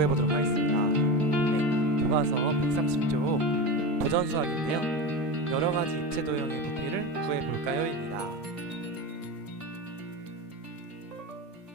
구해보도록 하겠습니다. 네, 교과서 130쪽 도전 수학인데요. 여러 가지 입체 도형의 부피를 구해 볼까요입니다.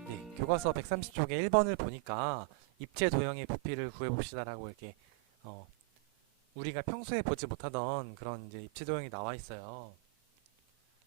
네, 교과서 130쪽의 1번을 보니까 입체 도형의 부피를 구해 봅시다라고 이렇게 어, 우리가 평소에 보지 못하던 그런 이제 입체 도형이 나와 있어요.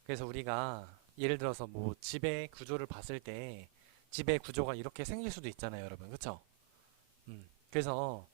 그래서 우리가 예를 들어서 뭐 집의 구조를 봤을 때 집의 구조가 이렇게 생길 수도 있잖아요, 여러분. 그쵸? 음, 그래서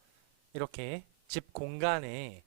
이렇게 집 공간에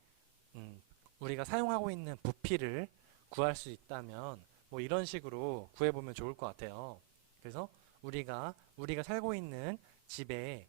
음, 우리가 사용하고 있는 부피를 구할 수 있다면 뭐 이런 식으로 구해보면 좋을 것 같아요. 그래서 우리가 우리가 살고 있는 집의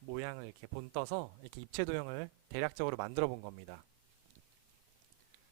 모양을 이렇게 본떠서 이렇게 입체 도형을 대략적으로 만들어 본 겁니다.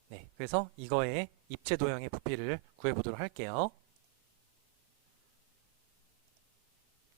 네, 그래서 이거의 입체 도형의 부피를 구해보도록 할게요.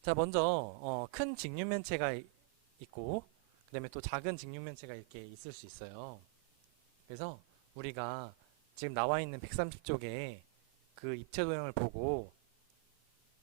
자, 먼저 어, 큰 직육면체가 이- 있고 그 다음에 또 작은 직육면체가 이렇게 있을 수 있어요. 그래서 우리가 지금 나와 있는 130쪽에 그 입체 도형을 보고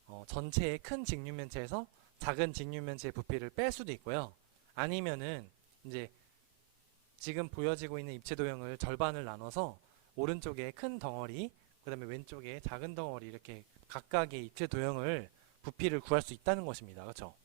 어, 전체의 큰 직육면체에서 작은 직육면체의 부피를 뺄 수도 있고요. 아니면은 이제 지금 보여지고 있는 입체 도형을 절반을 나눠서 오른쪽에 큰 덩어리, 그 다음에 왼쪽에 작은 덩어리 이렇게 각각의 입체 도형을 부피를 구할 수 있다는 것입니다. 그렇죠?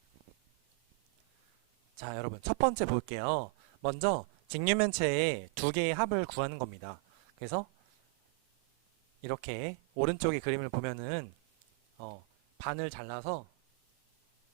자, 여러분 첫 번째 볼게요. 먼저 직육면체의 두 개의 합을 구하는 겁니다. 그래서 이렇게 오른쪽의 그림을 보면은 어, 반을 잘라서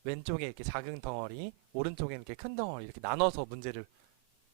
왼쪽에 이렇게 작은 덩어리, 오른쪽에 이렇게 큰 덩어리 이렇게 나눠서 문제를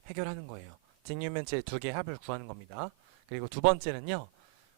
해결하는 거예요. 직육면체의 두 개의 합을 구하는 겁니다. 그리고 두 번째는요,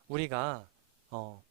우리가 어,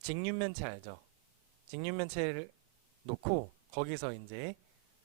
직육면체 알죠? 직육면체를 놓고 거기서 이제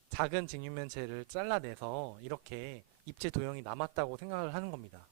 작은 직육면체를 잘라내서 이렇게 입체 도형이 남았다고 생각을 하는 겁니다.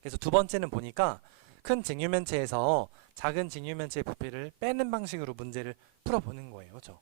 그래서 두 번째는 보니까 큰 직육면체에서 작은 직육면체의 부피를 빼는 방식으로 문제를 풀어보는 거예요. 그렇죠?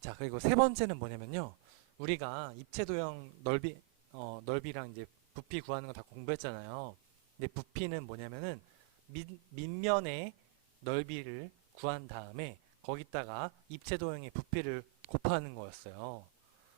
자, 그리고 세 번째는 뭐냐면요. 우리가 입체 도형 넓이 어, 넓이랑 이제 부피 구하는 거 다 공부했잖아요. 근데 부피는 뭐냐면은 밑, 밑면의 넓이를 구한 다음에 거기다가 입체 도형의 부피를 곱하는 거였어요.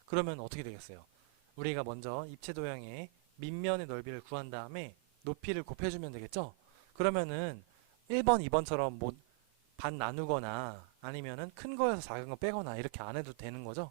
그러면 어떻게 되겠어요? 우리가 먼저 입체 도형의 밑면의 넓이를 구한 다음에 높이를 곱해주면 되겠죠? 그러면은 1번, 2번처럼 뭐 반 나누거나 아니면은 큰 거에서 작은 거 빼거나 이렇게 안 해도 되는 거죠?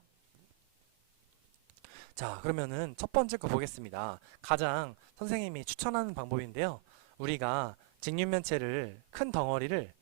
자, 그러면은 첫 번째 거 보겠습니다. 가장 선생님이 추천하는 방법인데요. 우리가 직육면체를 큰 덩어리를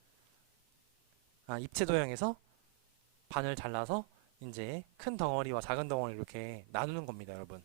아, 입체 도형에서 반을 잘라서 이제 큰 덩어리와 작은 덩어리 이렇게 나누는 겁니다, 여러분.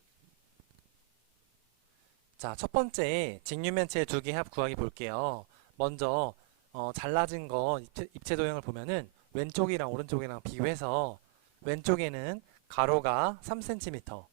자, 첫 번째 직육면체 두 개 합 구하기 볼게요. 먼저 어, 잘라진 거 입체, 입체 도형을 보면은 왼쪽이랑 오른쪽이랑 비교해서 왼쪽에는 가로가 3cm,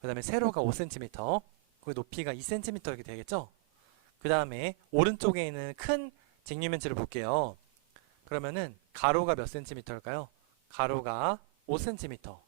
그 다음에 세로가 5cm, 그 높이가 2cm 이렇게 되겠죠? 그 다음에 오른쪽에 있는 큰 직육면체를 볼게요. 그러면은 가로가 몇 cm일까요? 가로가 5cm.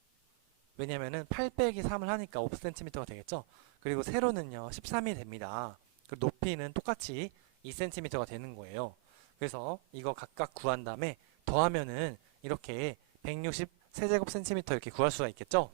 왜냐면은 8 빼기 3을 하니까 5cm가 되겠죠? 그리고 세로는요 13이 됩니다. 그리고 높이는 똑같이 2cm가 되는 거예요. 그래서 이거 각각 구한 다음에 더하면은 이렇게 160 세제곱 센티미터 이렇게 구할 수가 있겠죠?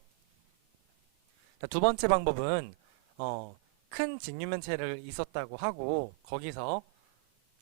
자, 두 번째 방법은 어, 큰 직육면체를 있었다고 하고 거기서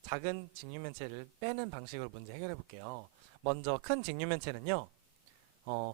작은 직육면체를 빼는 방식으로 문제 해결해 볼게요. 먼저 큰 직육면체는요. 어,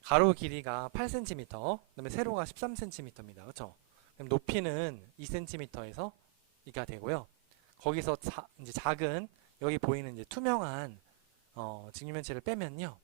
가로 길이가 8cm, 그다음에 세로가 13cm입니다. 그렇죠? 높이는 2cm에서 이가 되고요. 거기서 자, 이제 작은 여기 보이는 이제 투명한 어, 직육면체를 빼면요.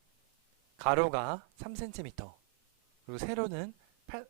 가로가 3cm, 그리고 세로는 8,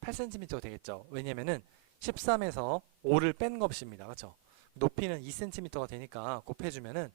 8cm가 되겠죠. 왜냐면은 13에서 5를 뺀 것입니다. 그렇죠? 높이는 2cm가 되니까 곱해주면은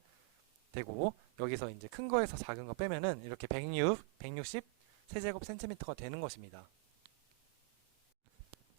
되고 여기서 이제 큰 거에서 작은 거 빼면은 이렇게 106, 160 세제곱 센티미터가 되는 것입니다.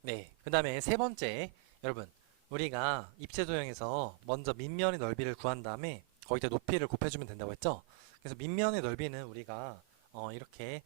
네, 그 다음에 세 번째 여러분 우리가 입체 도형에서 먼저 밑면의 넓이를 구한 다음에 거기다 높이를 곱해주면 된다고 했죠. 그래서 밑면의 넓이는 우리가 어, 이렇게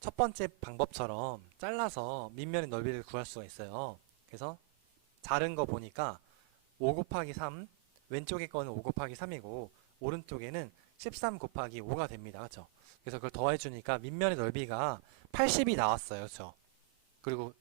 첫 번째 방법처럼 잘라서 밑면의 넓이를 구할 수가 있어요. 그래서 자른 거 보니까 5 곱하기 3 왼쪽에 거는 5 곱하기 3이고 오른쪽에는 13 곱하기 5가 됩니다. 그렇죠? 그래서 그걸 더해 주니까 밑면의 넓이가 80이 나왔어요. 그렇죠? 그리고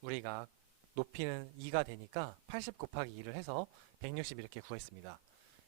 우리가 높이는 2가 되니까 80 곱하기 2를 해서 160 이렇게 구했습니다.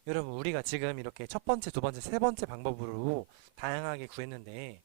여러분 우리가 지금 이렇게 첫 번째, 두 번째, 세 번째 방법으로 다양하게 구했는데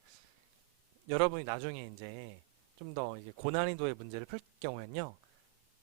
여러분이 나중에 이제 좀 더 고난이도의 문제를 풀 경우에는요.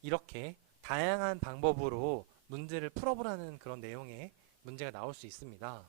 이렇게 다양한 방법으로 문제를 풀어보라는 그런 내용의 문제가 나올 수 있습니다.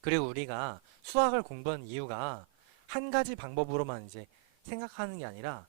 그리고 우리가 수학을 공부한 이유가 한 가지 방법으로만 이제 생각하는 게 아니라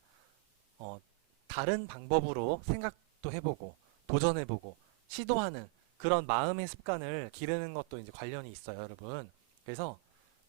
어, 다른 방법으로 생각도 해보고 도전해보고 시도하는 그런 마음의 습관을 기르는 것도 이제 관련이 있어요, 여러분. 그래서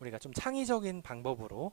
우리가 좀 창의적인 방법으로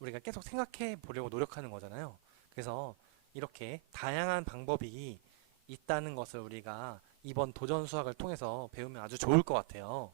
우리가 계속 생각해 보려고 노력하는 거잖아요. 그래서 이렇게 다양한 방법이 있다는 것을 우리가 이번 도전 수학을 통해서 배우면 아주 좋을 것 같아요.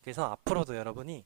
그래서 앞으로도 여러분이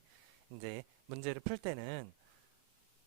이제 문제를 풀 때는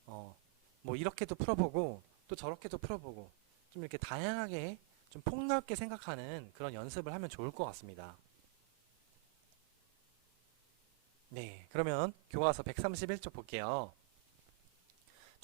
어, 뭐 이렇게도 풀어보고 또 저렇게도 풀어보고 좀 이렇게 다양하게 좀 폭넓게 생각하는 그런 연습을 하면 좋을 것 같습니다. 네, 그러면 교과서 131쪽 볼게요.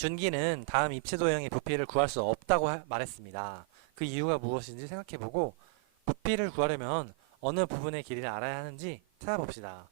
준기는 다음 입체 도형의 부피를 구할 수 없다고 하- 말했습니다. 그 이유가 무엇인지 생각해보고 부피를 구하려면 어느 부분의 길이를 알아야 하는지 찾아봅시다.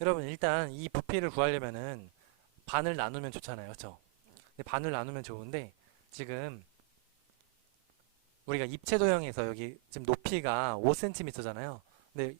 여러분 일단 이 부피를 구하려면은 반을 나누면 좋잖아요, 그렇죠? 반을 나누면 좋은데 지금 우리가 입체 도형에서 여기 지금 높이가 5cm잖아요. 근데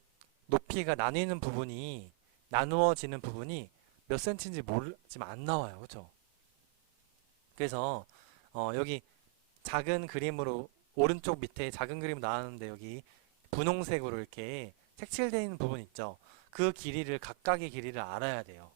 높이가 나뉘는 부분이 나누어지는 부분이 몇 cm인지 모르 지금 안 나와요, 그렇죠? 그래서 어, 여기 작은 그림으로 오른쪽 밑에 작은 그림 나왔는데 여기 분홍색으로 이렇게 색칠되어 있는 부분 있죠. 그 길이를 각각의 길이를 알아야 돼요.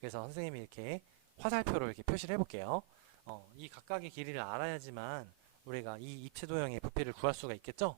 그래서 선생님이 이렇게 화살표로 이렇게 표시를 해볼게요. 어, 이 각각의 길이를 알아야지만 우리가 이 입체 도형의 부피를 구할 수가 있겠죠?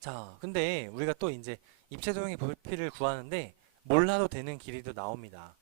자, 근데 우리가 또 이제 입체 도형의 부피를 구하는데 몰라도 되는 길이도 나옵니다.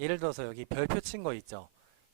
예를 들어서 여기 별표 친 거 있죠?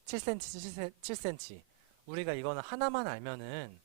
7cm, 7cm. 우리가 이거는 하나만 알면은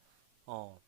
어,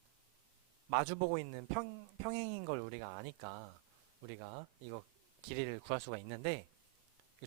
마주보고 있는 평, 평행인 걸 우리가 아니까 우리가 이거 길이를 구할 수가 있는데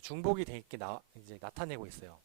중복이 돼 있게 나, 이제 나타내고 있어요.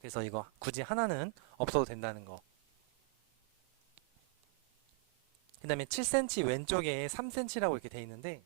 그래서 이거 굳이 하나는 없어도 된다는 거. 그 다음에 7cm 왼쪽에 3cm라고 이렇게 돼 있는데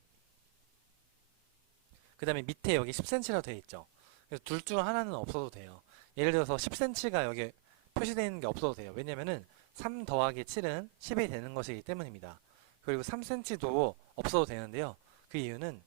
그 다음에 밑에 여기 10cm라고 돼 있죠. 그래서 둘 중 하나는 없어도 돼요. 예를 들어서 10cm가 여기 표시되어 있는 게 없어도 돼요. 왜냐면은 3 더하기 7은 10이 되는 것이기 때문입니다. 그리고 3cm도 없어도 되는데요. 그 이유는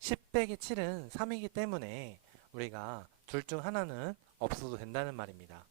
10 빼기 7은 3이기 때문에 우리가 둘 중 하나는 없어도 된다는 말입니다.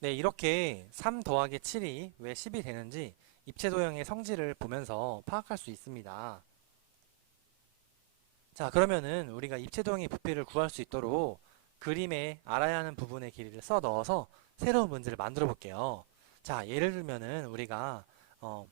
네, 이렇게 3 더하기 7이 왜 10이 되는지 입체 도형의 성질을 보면서 파악할 수 있습니다. 자, 그러면은 우리가 입체도형의 부피를 구할 수 있도록 그림에 알아야 하는 부분의 길이를 써 넣어서 새로운 문제를 만들어 볼게요. 자, 예를 들면은 우리가 어,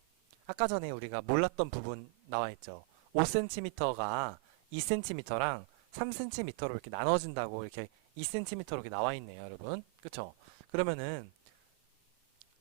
아까 전에 우리가 몰랐던 부분 나와 있죠. 5cm가 2cm랑 3cm로 이렇게 나눠진다고 이렇게 2cm로 이렇게 나와 있네요, 여러분. 그쵸? 그러면은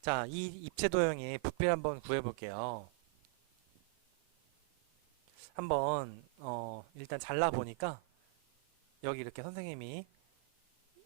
자, 이 입체 도형의 부피를 한번 구해 볼게요. 한번 어, 일단 잘라 보니까 여기 이렇게 선생님이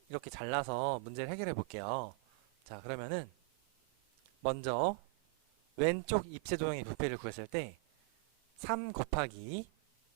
이렇게 잘라서 문제를 해결해 볼게요. 자, 그러면은 먼저 왼쪽 입체 도형의 부피를 구했을 때 3 곱하기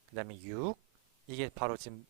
그 다음에 6 이게 바로 지금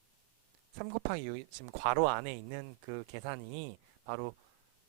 3 곱하기 6 지금 괄호 안에 있는 그 계산이 바로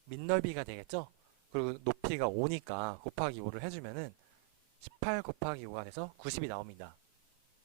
밑넓이가 되겠죠? 그리고 높이가 5니까 곱하기 5를 해주면은 18 곱하기 5가 돼서 90이 나옵니다.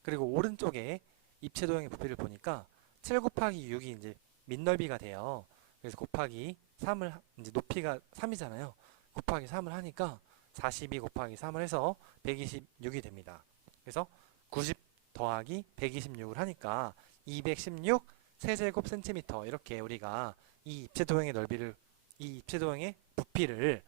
그리고 오른쪽에 입체 도형의 부피를 보니까 7 곱하기 6이 이제 밑넓이가 돼요. 그래서 곱하기 3을 이제 높이가 3이잖아요. 곱하기 3을 하니까 42 곱하기 3을 해서 126이 됩니다. 그래서 90 더하기 126을 하니까 216 세제곱 센티미터 이렇게 우리가 이 입체 도형의 넓이를 이 입체 도형의 부피를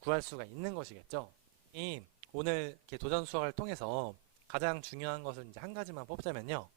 구할 수가 있는 것이겠죠. 이 오늘 도전 수학을 통해서 가장 중요한 것은 이제 한 가지만 뽑자면요.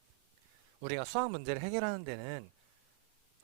우리가 수학 문제를 해결하는 데는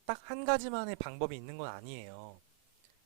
딱 한 가지만의 방법이 있는 건 아니에요.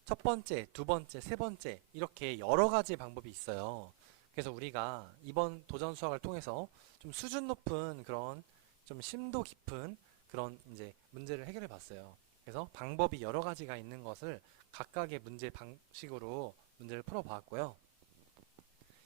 첫 번째, 두 번째, 세 번째 이렇게 여러 가지 방법이 있어요. 그래서 우리가 이번 도전 수학을 통해서 좀 수준 높은 그런 좀 심도 깊은 그런 이제 문제를 해결해 봤어요. 그래서 방법이 여러 가지가 있는 것을 각각의 문제 방식으로 문제를 풀어 봤고요.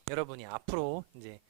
여러분이 앞으로 이제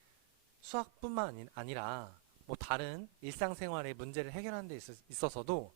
수학뿐만 아니- 아니라 뭐 다른 일상생활의 문제를 해결하는 데 있- 있어서도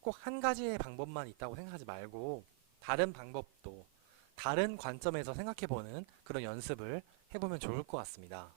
꼭 한 가지의 방법만 있다고 생각하지 말고 다른 방법도 다른 관점에서 생각해보는 그런 연습을 해보면 좋을 것 같습니다.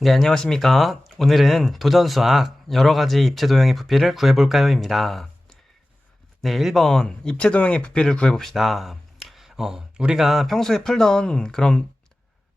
네, 안녕하십니까. 오늘은 도전 수학 여러 가지 입체 도형의 부피를 구해볼까요입니다. 네, 1번 입체 도형의 부피를 구해봅시다. 어, 우리가 평소에 풀던 그런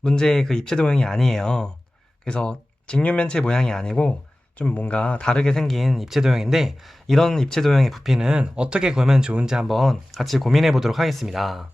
문제의 그 입체 도형이 아니에요. 그래서 직육면체 모양이 아니고 좀 뭔가 다르게 생긴 입체 도형인데 이런 입체 도형의 부피는 어떻게 구하면 좋은지 한번 같이 고민해 보도록 하겠습니다.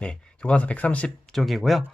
네, 교과서 130쪽이고요.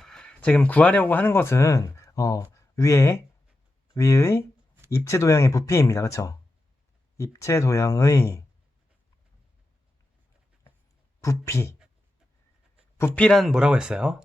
지금 구하려고 하는 것은 어, 위에 위의 입체 도형의 부피입니다. 그렇죠? 입체 도형의 부피. 부피란 뭐라고 했어요?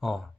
어,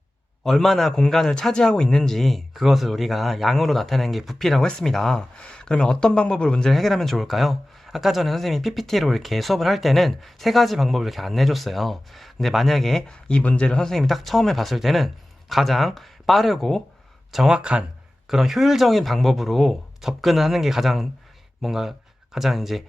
얼마나 공간을 차지하고 있는지 그것을 우리가 양으로 나타내는 게 부피라고 했습니다. 그러면 어떤 방법으로 문제를 해결하면 좋을까요? 아까 전에 선생님이 PPT로 이렇게 수업을 할 때는 세 가지 방법을 이렇게 안내해줬어요. 근데 만약에 이 문제를 선생님이 딱 처음에 봤을 때는 가장 빠르고 정확한 그런 효율적인 방법으로 접근을 하는 게 가장 뭔가 가장 이제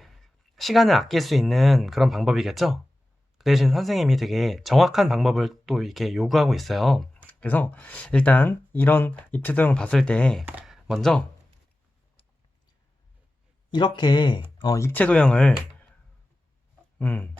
시간을 아낄 수 있는 그런 방법이겠죠? 그 대신 선생님이 되게 정확한 방법을 또 이렇게 요구하고 있어요. 그래서 일단 이런 입체 도형을 봤을 때 먼저 이렇게 어, 입체 도형을 음,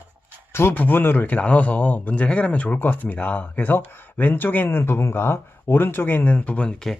두 부분으로 이렇게 나눠서 문제를 해결하면 좋을 것 같습니다. 그래서 왼쪽에 있는 부분과 오른쪽에 있는 부분 이렇게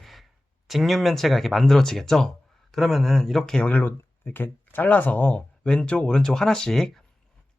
직육면체가 이렇게 만들어지겠죠? 그러면은 이렇게 여기로 이렇게 잘라서 왼쪽, 오른쪽 하나씩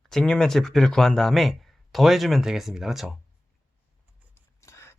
직육면체 부피를 구한 다음에 더해주면 되겠습니다. 그렇죠?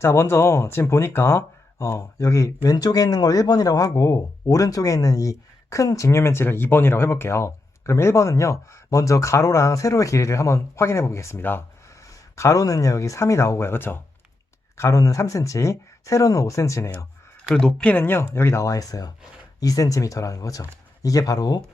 자, 먼저 지금 보니까 어, 여기 왼쪽에 있는 걸 1번이라고 하고 오른쪽에 있는 이 큰 직육면체를 2번이라고 해볼게요. 그럼 1번은요, 먼저 가로랑 세로의 길이를 한번 확인해 보겠습니다. 가로는요, 여기 3이 나오고요. 그렇죠? 가로는 3cm, 세로는 5cm네요. 그리고 높이는요, 여기 나와 있어요. 2cm라는 거죠. 이게 바로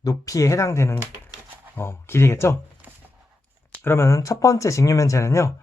높이에 해당되는 어, 길이겠죠? 그러면 첫 번째 직육면체는요,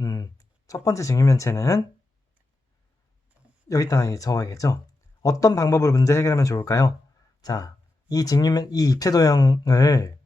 음, 첫 번째 직육면체는 여기다가 적어야겠죠? 어떤 방법으로 문제 해결하면 좋을까요? 자, 이 직육면, 이 입체 도형을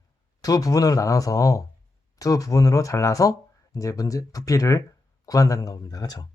두 부분으로 나눠서 두 부분으로 잘라서 이제 문제, 부피를 구한다는 겁니다. 그렇죠?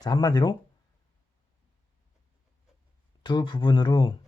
자, 한마디로 두 부분으로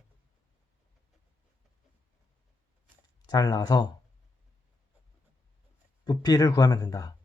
잘라서 부피를 구하면 된다.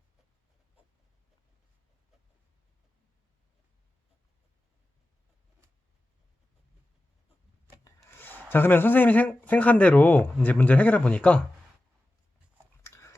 자, 그러면 선생님이 생, 생각한 대로 이제 문제를 해결해 보니까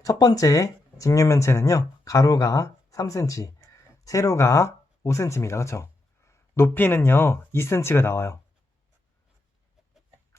첫 번째 직육면체는요, 가로가 3cm, 세로가 5cm입니다. 그렇죠? 높이는요, 2cm가 나와요.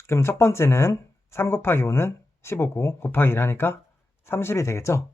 그럼 첫 번째는 3 곱하기 5는 15고 곱하기 1 하니까 30이 되겠죠?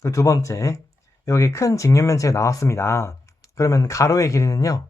그 두 번째, 여기 큰 직육면체가 나왔습니다. 그러면 가로의 길이는요,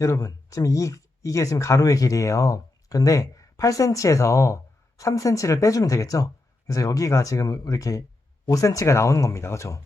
여러분, 지금 이, 이게 지금 가로의 길이에요. 근데 8cm에서 3cm를 빼주면 되겠죠? 그래서 여기가 지금 이렇게 5cm가 나오는 겁니다. 그렇죠?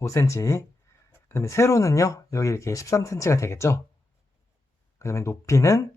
5cm. 그 다음에 세로는요, 여기 이렇게 13cm가 되겠죠? 그 다음에 높이는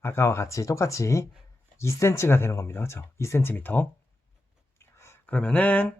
아까와 같이 똑같이 2cm가 되는 겁니다. 그렇죠? 2cm. 그러면은,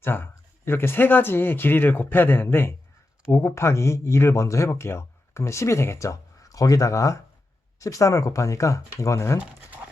자, 이렇게 세 가지 길이를 곱해야 되는데, 5 곱하기 2를 먼저 해볼게요. 그러면 10이 되겠죠? 거기다가 13을 곱하니까 이거는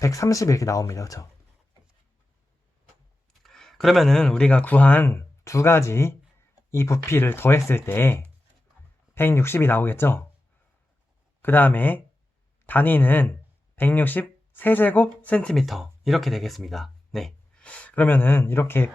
130 이렇게 나옵니다. 그렇죠? 그러면은 우리가 구한 두 가지 이 부피를 더했을 때 160이 나오겠죠? 그 다음에 단위는 160 세제곱 센티미터 이렇게 되겠습니다. 네. 그러면은 이렇게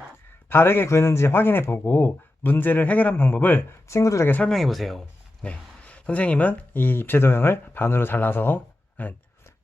바르게 구했는지 확인해 보고 문제를 해결한 방법을 친구들에게 설명해 보세요. 네. 선생님은 이 입체 도형을 반으로 잘라서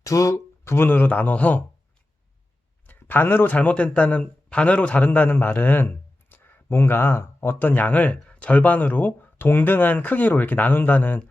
두 부분으로 나눠서 반으로 잘못됐다는 반으로 자른다는 말은 뭔가 어떤 양을 절반으로 동등한 크기로 이렇게 나눈다는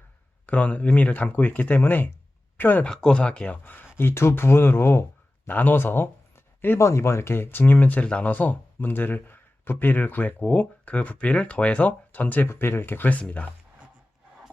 그런 의미를 담고 있기 때문에 표현을 바꿔서 할게요. 이 두 부분으로 나눠서 1번, 2번 이렇게 직육면체를 나눠서 문제를 부피를 구했고 그 부피를 더해서 전체 부피를 이렇게 구했습니다.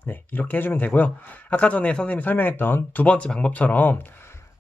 네, 이렇게 해주면 되고요. 아까 전에 선생님이 설명했던 두 번째 방법처럼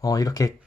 어, 이렇게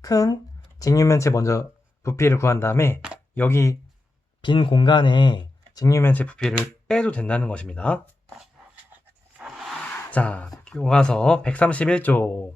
큰 직육면체 먼저 부피를 구한 다음에 여기 빈 공간에 직육면체 부피를 빼도 된다는 것입니다. 자, 교과서 131조.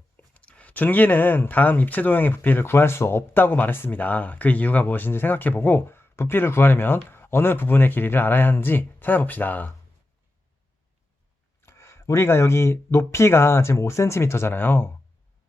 준기는 다음 입체 도형의 부피를 구할 수 없다고 말했습니다. 그 이유가 무엇인지 생각해보고 부피를 구하려면 어느 부분의 길이를 알아야 하는지 찾아봅시다. 우리가 여기 높이가 지금 5cm잖아요.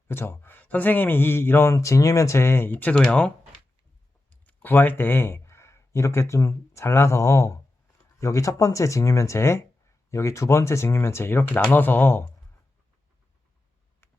그렇죠? 선생님이 이 이런 직육면체의 입체 도형 구할 때 이렇게 좀 잘라서 여기 첫 번째 직육면체, 여기 두 번째 직육면체 이렇게 나눠서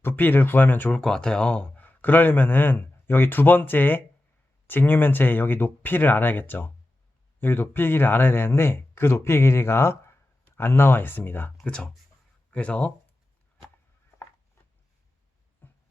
부피를 구하면 좋을 것 같아요. 그러려면은 여기 두 번째 직육면체의 여기 높이를 알아야겠죠. 여기 높이 길이를 알아야 되는데 그 높이 길이가 안 나와 있습니다. 그쵸? 그래서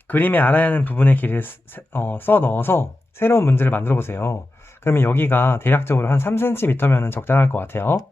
그림에 알아야 하는 부분의 길이를 스- 어, 써 넣어서 새로운 문제를 만들어 보세요. 그러면 여기가 대략적으로 한 3cm면 적당할 것 같아요.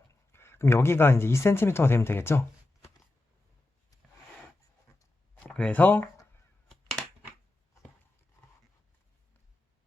그럼 여기가 이제 2cm가 되면 되겠죠? 그래서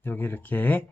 여기 이렇게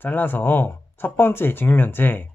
잘라서 첫 번째 직육면체,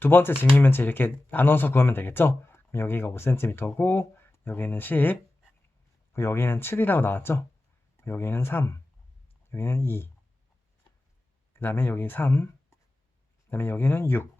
두 번째 직육면체 이렇게 나눠서 구하면 되겠죠? 그럼 여기가 5cm고 여기는 10, 그리고 여기는 7이라고 나왔죠? 여기는 3, 여기는 2, 그 다음에 여기 3, 그 다음에 여기는 6.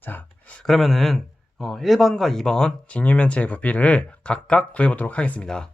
자, 그러면은 어, 1번과 2번 직육면체의 부피를 각각 구해보도록 하겠습니다.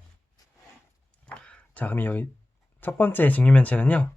자, 그러면 여기 첫 번째 직육면체는요.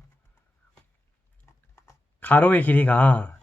가로의 길이가 에,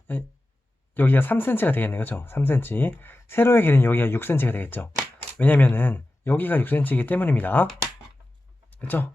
여기가 3cm가 되겠네요. 그렇죠? 3cm. 세로의 길이는 여기가 6cm가 되겠죠. 왜냐면은 여기가 6cm이기 때문입니다. 그렇죠?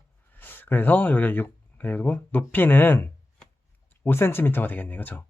그래서 여기가 6 그리고 높이는 5cm가 되겠네요. 그렇죠?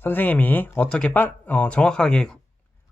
선생님이 어떻게 빠, 어, 정확하게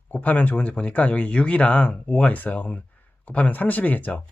곱하면 좋은지 보니까 여기 6이랑 5가 있어요. 그럼 곱하면 30이겠죠.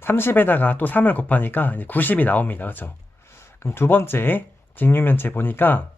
30에다가 또 3을 곱하니까 이제 90이 나옵니다. 그렇죠? 그럼 두 번째 직육면체 보니까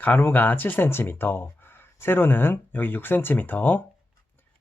가로가 7cm, 세로는 여기 6cm,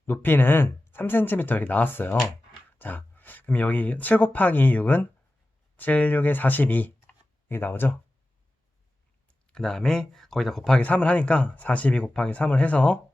높이는 3cm 이렇게 나왔어요. 자, 그럼 여기 7 곱하기 6은 7, 6에 42 이렇게 나오죠? 그 다음에 거기다 곱하기 3을 하니까 42 곱하기 3을 해서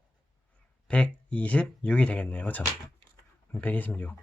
126이 되겠네요. 그렇죠? 126.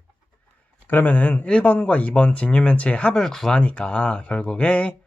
그러면은 1번과 2번 직육면체의 합을 구하니까 결국에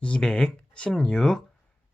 216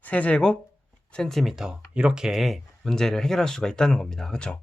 세제곱 센티미터 이렇게 문제를 해결할 수가 있다는 겁니다. 그렇죠?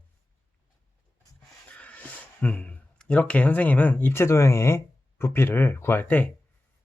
음, 이렇게 선생님은 입체 도형의 부피를 구할 때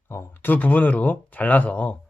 어, 두 부분으로 잘라서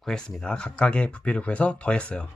구했습니다. 각각의 부피를 구해서 더했어요.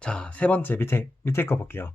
자, 세 번째 밑에 밑에 거 볼게요.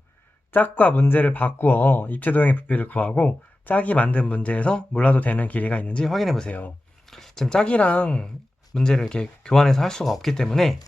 짝과 문제를 바꾸어 입체 도형의 부피를 구하고 짝이 만든 문제에서 몰라도 되는 길이가 있는지 확인해 보세요. 지금 짝이랑 문제를 이렇게 교환해서 할 수가 없기 때문에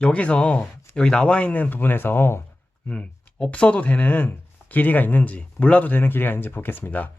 여기서 여기 나와 있는 부분에서 음, 없어도 되는 길이가 있는지 몰라도 되는 길이가 있는지 보겠습니다.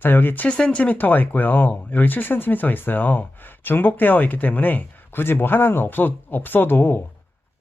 자 여기 7cm가 있고요. 여기 7cm가 있어요. 중복되어 있기 때문에 굳이 뭐 하나는 없어, 없어도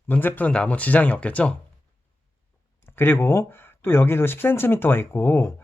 문제 푸는데 아무 지장이 없겠죠? 그리고 또 여기도 10cm가 있고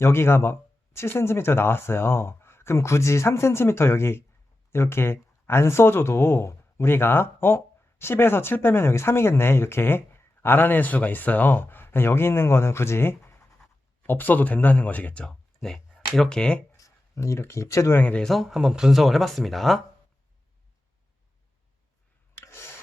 여기가 막 7cm 나왔어요. 그럼 굳이 3cm 여기 이렇게 안 써줘도 우리가 어 10에서 7 빼면 여기 3이겠네 이렇게 알아낼 수가 있어요. 여기 있는 거는 굳이 없어도 된다는 것이겠죠. 네, 이렇게 이렇게 입체 도형에 대해서 한번 분석을 해봤습니다.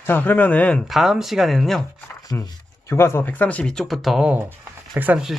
자, 그러면은 다음 시간에는요. 음, 교과서 132쪽부터 130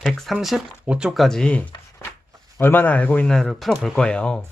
135쪽까지 얼마나 알고 있나를 풀어볼 거예요.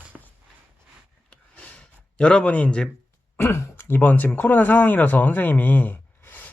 여러분이 이제 이번 지금 코로나 상황이라서 선생님이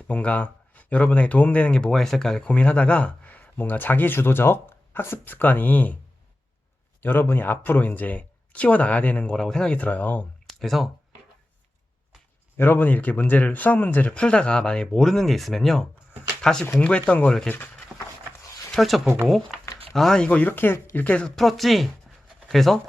뭔가 여러분에게 도움되는 게 뭐가 있을까 고민하다가 뭔가 자기 주도적 학습 습관이 여러분이 앞으로 이제 키워나가야 되는 거라고 생각이 들어요. 그래서 여러분이 이렇게 문제를, 수학 문제를 풀다가 만약에 모르는 게 있으면요. 다시 공부했던 걸 이렇게 펼쳐보고, 아, 이거 이렇게, 이렇게 해서 풀었지? 그래서,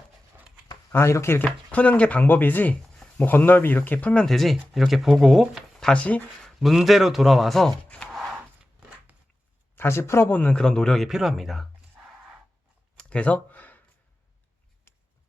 아, 이렇게, 이렇게 푸는 게 방법이지? 뭐, 건널비 이렇게 풀면 되지? 이렇게 보고, 다시 문제로 돌아와서, 다시 풀어보는 그런 노력이 필요합니다. 그래서,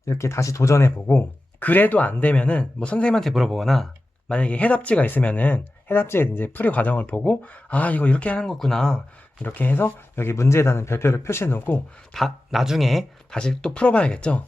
이렇게 다시 도전해보고, 그래도 안 되면은, 뭐, 선생님한테 물어보거나, 만약에 해답지가 있으면은, 해답지에 이제 풀이 과정을 보고, 아, 이거 이렇게 하는 거구나. 이렇게 해서, 여기 문제에 다는 별표를 표시해 놓고, 다, 나중에 다시 또 풀어봐야겠죠?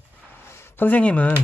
선생님은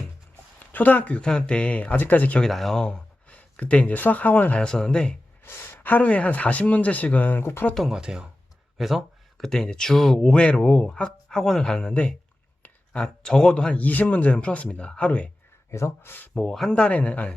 초등학교 6학년 때 아직까지 기억이 나요. 그때 이제 수학 학원을 다녔었는데, 하루에 한 40문제씩은 꼭 풀었던 것 같아요. 그래서 그때 이제 주 5회로 학, 학원을 다녔는데, 아, 적어도 한 20문제는 풀었습니다. 하루에. 그래서 뭐 한 달에는, 아니,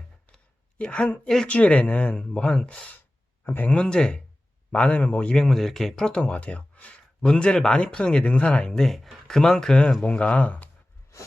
이- 한 일주일에는 뭐 한, 한 100문제, 많으면 뭐 200문제 이렇게 풀었던 것 같아요. 문제를 많이 푸는 게 능사는 아닌데, 그만큼 뭔가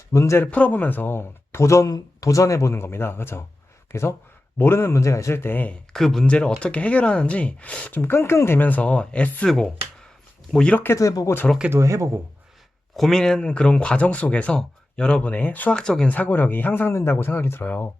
문제를 풀어보면서 도전, 도전해보는 겁니다. 그렇죠? 그래서 모르는 문제가 있을 때 그 문제를 어떻게 해결하는지 좀 끙끙대면서 애쓰고, 뭐 이렇게도 해보고 저렇게도 해보고, 고민하는 그런 과정 속에서 여러분의 수학적인 사고력이 향상된다고 생각이 들어요.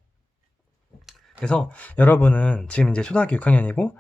그래서 여러분은 지금 이제 초등학교 6학년이고,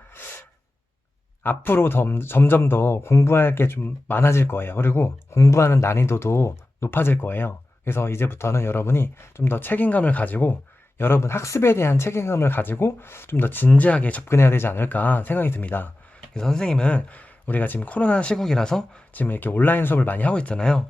앞으로 점, 점점 더 공부할 게 좀 많아질 거예요. 그리고 공부하는 난이도도 높아질 거예요. 그래서 이제부터는 여러분이 좀 더 책임감을 가지고, 여러분 학습에 대한 책임감을 가지고 좀 더 진지하게 접근해야 되지 않을까 생각이 듭니다. 그래서 선생님은 우리가 지금 코로나 시국이라서 지금 이렇게 온라인 수업을 많이 하고 있잖아요.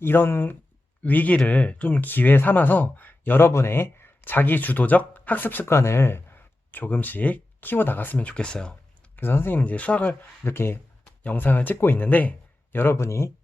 이런 위기를 좀 기회 삼아서 여러분의 자기 주도적 학습 습관을 조금씩 키워 나갔으면 좋겠어요. 그래서 선생님은 이제 수학을 이렇게 영상을 찍고 있는데 여러분이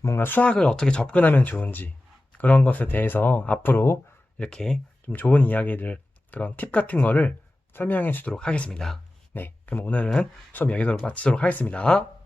뭔가 수학을 어떻게 접근하면 좋은지 그런 것에 대해서 앞으로 이렇게 좀 좋은 이야기들 그런 팁 같은 거를 설명해 주도록 하겠습니다. 네, 그럼 오늘은 수업 여기서 마치도록 하겠습니다.